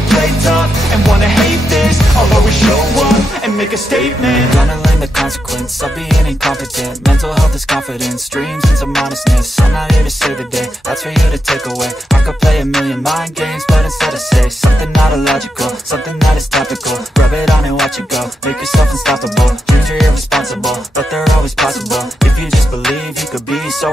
wanna play tough and wanna hate this I'll always show up and make a statement. I'm Gonna learn the consequence of being incompetent. Mental health is confidence, dreams and some honestness I'm not here to save the day, that's for you to take away. I could play a million mind games, but instead I say Something not illogical, something that is topical. Rub it on and watch it go, make yourself unstoppable. Dreams are irresponsible, but they're always possible. If you just believe, you could be so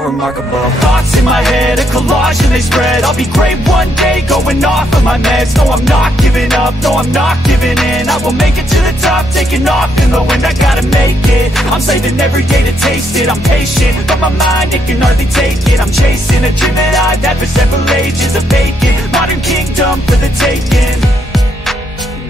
remarkable. Thoughts in my head, a collage and they spread. I'll be great one day, going off of my meds. No, I'm not giving up, no, I'm not giving in. I will make it to the top, taking off in the wind. I gotta make it, I'm saving every day to taste it. I'm patient, but my mind, it can hardly